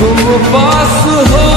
不怕死后。